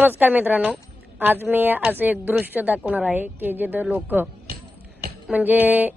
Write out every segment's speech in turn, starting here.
नमस्कार मित्रांनो आज मी असं एक दृश्य दाखवणार आहे की जिथं लोक म्हणजे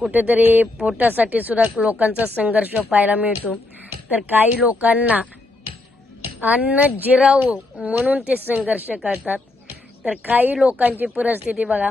कुठेतरी पोटासाठी सुद्धा लोकांचा संघर्ष पाहायला मिळतो. तर काही लोकांना अन्न जिरावं म्हणून ते संघर्ष करतात. तर काही लोकांची परिस्थिती बघा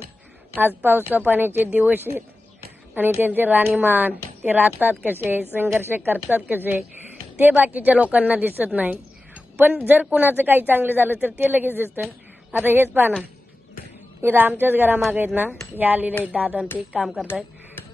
आज पावसा पाण्याचे दिवस आहेत आणि त्यांचे राणीमान ते राहतात कसे संघर्ष करतात कसे ते बाकीच्या लोकांना दिसत नाही. पण जर कुणाचं काही चांगलं झालं तर ते लगेच दिसतं. आता हेच पहा ना. इथं आमच्याच घरामागे आहेत ना. हे आलेले आहेत दादा ते काम करतायत.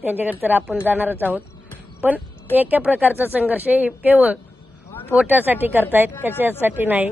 त्यांच्याकडे तर आपण जाणारच आहोत. पण एका प्रकारचा संघर्ष हे केवळ पोटासाठी करतायत कशासाठी नाही.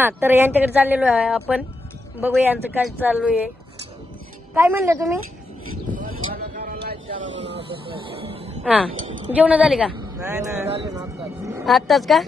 हा तर यांच्याकडे चाललेलो आहे आपण. बघू यांचं काय चालू आहे. काय म्हणलं तुम्ही? हा जेवण झाली का? आत्ताच का?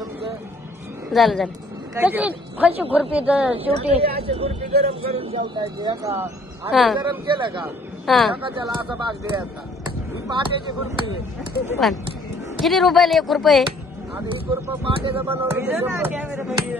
झालं झालं. कशी कशी खुरपी तर शेवटी? गरम करून ठेवतायची हा. गरम केलं का? हा. त्याला असा भाग द्यायचा. ही पाट्याची खुर्पी आहे. पण किती रुपयाला एक रुपये आता ही खुरप पाट्याचं बनवलं.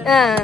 हा.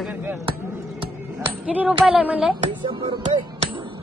किती रुपयाला आहे म्हणले? ही शंभर रुपये.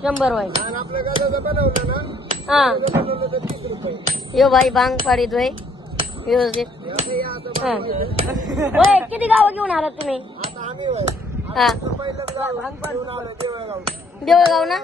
शंभर वय आणि आपल्या गजाचं बनवलं ना हा. गजाचं बनवलं तर तीस रुपये. यो भाई भांग पाडितोय व्यवस्थित. हा. होय किती गावं घेऊन आलात तुम्ही? हा. देवळगाव ना?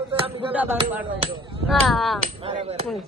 हा हा. बरोबर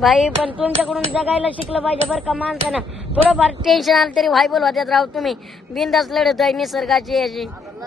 भाई पण तुमच्याकडून जगायला शिकलं पाहिजे बरं का माणसानं. थोडंफार टेन्शन आलं तरी व्हायबल होत्यात राव तुम्ही. बिंदास लढत आहे निसर्गाची याची. आता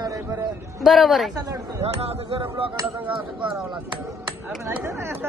आहे बरोबर आहे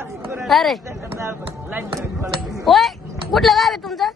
अरे. होय कुठलं गाव आहे तुमचं?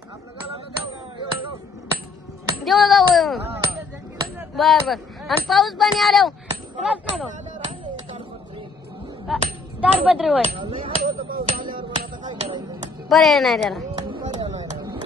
देऊळगाव होय. बर बर. आणि पाऊस पाणी आल्यावर त्रास नाही का? ताडपत्री होय. पर्याय नाही त्याला.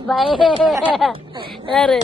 बाय अरे.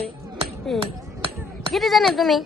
किती जण आहे तुम्ही?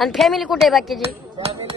आणि फॅमिली कुठे आहे बाकीची?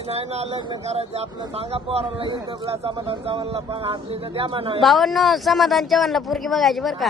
नाही ना लग्न करायचं आपलं. सांगा पोराला युट्यूबला समाधान चव्हाणला पण आपली तर द्या म्हणा. भावांनो समाधान चव्हाणला पोरगी बघायची बर का.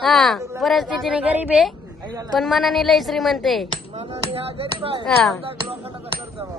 हा परिस्थितीने गरीब आहे पण मनाने लय श्रीमंत आहे मनाने हा गरीब आहे. हा. लोकांना.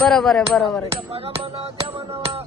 बरोबर आहे बरोबर आहे. तर बघा म्हणावं द्या म्हणावा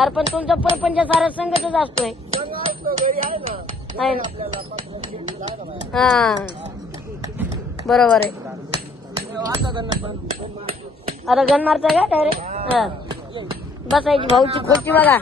अरे पण तुमचा परपंच सारा संघटच असतोय. संघ असतो घरी आहे ना. आहे ना. आपल्याला पत्र शिकला आहे ना बाहेर. हा. बरोबर आहे. त्यांना पण. आता गण मारताय का डायरेक्ट बसायची भाऊची खोची बघा.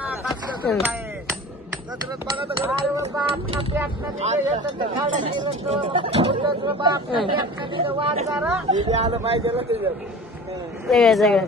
सगळं सगळं.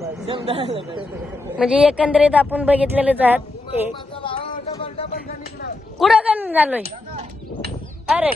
म्हणजे एकंदरीत आपण बघितलेलंच आहात. ते. कुठं गण झालोय? अरे.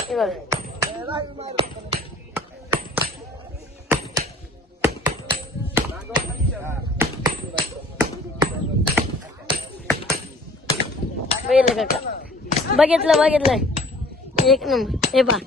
हे बघ. बघितलं का बघितलं बघितलं. एक नंबर. हे पा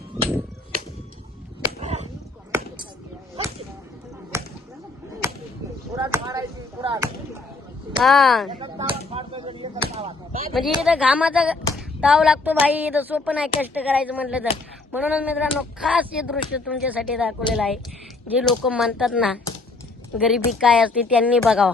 हा. म्हणजे इथं घामाचा ताव लागतो भाई इथं सोपं नाही कष्ट करायचं म्हटलं तर. म्हणूनच मित्रांनो खास हे दृश्य तुमच्यासाठी दाखवलेलं आहे. जे लोक म्हणतात ना गरिबी काय असते त्यांनी बघावा.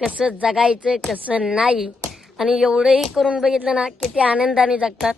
कसं जगायचं कसं नाही. आणि एवढंही करून बघितलं ना किती आनंदाने जगतात.